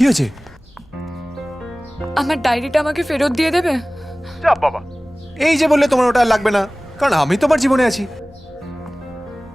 কি হয়েছে? আমার ডায়েরিটা আমাকে ফেরত দিয়ে দেবে? যা বাবা। এই যে বললে তোমার ওটা আর লাগবে না কারণ আমি তোমার জীবনে আছি।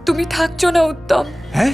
তুমি থাকছো না উত্তম। হ্যাঁ?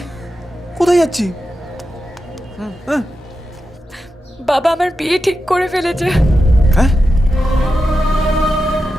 কোথায় যাচ্ছি? হ্যাঁ। বাবা আমার বিয়ে ঠিক করে ফেলেছে। হ্যাঁ?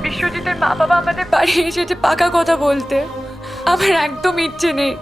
বিশ্বজিতের মা বাবা আমাদের বাড়ি এসেছে পাকা কথা বলতে। আমার একদম ইচ্ছে নেই।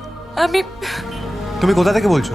আমি তুমি কোথা থেকে বলছো?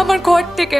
আমার ঘর থেকে।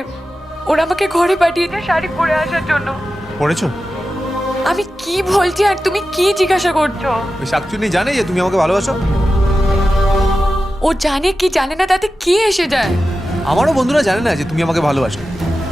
ওরা আমাকে ঘরে পাঠিয়েছে শাড়ি পরে আসার জন্য। পড়েছো? আমি কি বলছি আর তুমি কি জিজ্ঞাসা করছ? ওই শাকচুন্নি জানে যে তুমি আমাকে ভালোবাসো? ও জানে কি জানে না তাতে কি এসে যায়? আমারও বন্ধুরা জানে না যে তুমি আমাকে ভালোবাসো।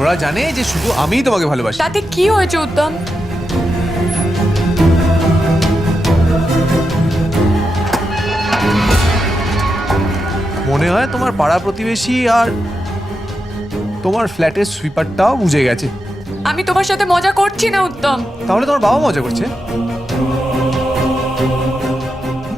ওরা জানে যে শুধু আমিই তোমাকে ভালোবাসি। তাতে কি হয়েছে উত্তম? মনে হয় তোমার পাড়া প্রতিবেশী আর তোমার ফ্ল্যাটের সুইপারটাও বুঝে গেছে। আমি তোমার সাথে মজা করছি না উত্তম। তাহলে তোমার বাবা মজা করছে।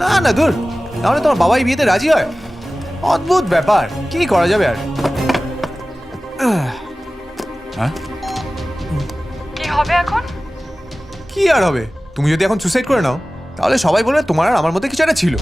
না না দূর তাহলে তোমার বাবাই বিয়েতে রাজি হয়? অদ্ভুত ব্যাপার। কি করা যাবে আর? হ্যাঁ কি হবে এখন? কি আর হবে? তুমি যদি এখন সুসাইড করে নাও তাহলে সবাই বলবে তোমার আর আমার মধ্যে কিছু একটা ছিল।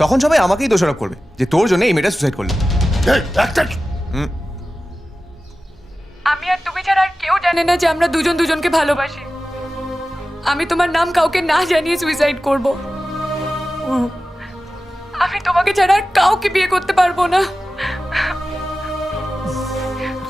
তখন সবাই আমাকেই দোষারোপ করবে যে তোর জন্য এই মেয়েটা সুসাইড করল। আমি আর তুমি ছাড়া আর কেউ জানে না যে আমরা দুজন দুজনকে ভালোবাসি। আমি তোমার নাম কাউকে না জানিয়ে সুইসাইড করব। আমি তোমাকে ছাড়া আর কাউকে বিয়ে করতে পারব না।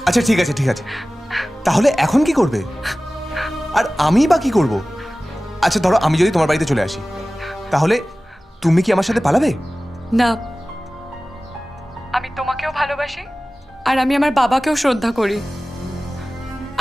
আচ্ছা ঠিক আছে ঠিক আছে। তাহলে এখন কি করবে? আর আমি বা কি করব? আচ্ছা ধরো আমি যদি তোমার বাড়িতে চলে আসি। তাহলে তুমি কি আমার সাথে পালাবে? না। আমি তোমাকেও ভালোবাসি আর আমি আমার বাবাকেও শ্রদ্ধা করি।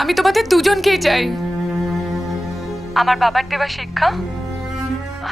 আমি তোমাদের দুজনকেই চাই। আমার বাবার দেওয়া শিক্ষা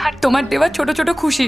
আর তোমার দেওয়া ছোট ছোট খুশি।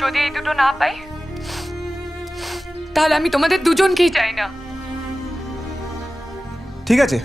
যদি এই দুটো না পাই তাহলে আমি তোমাদের দুজনকেই চাই না। ঠিক আছে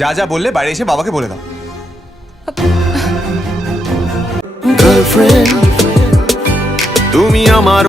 যা যা বললে বাইরে এসে বাবাকে বলে দাও। তুমি আমার